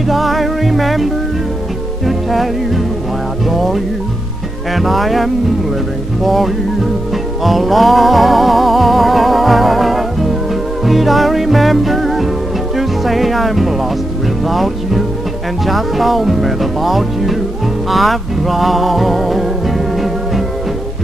did I remember to tell you I adore you and I am living for you alone. Did I remember to say I'm lost without you and just how mad about you I've grown.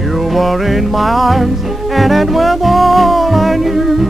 You were in my arms and it with all I knew.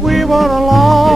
We were alone.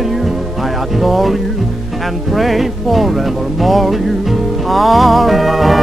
Tell you I adore you and pray forevermore you are mine?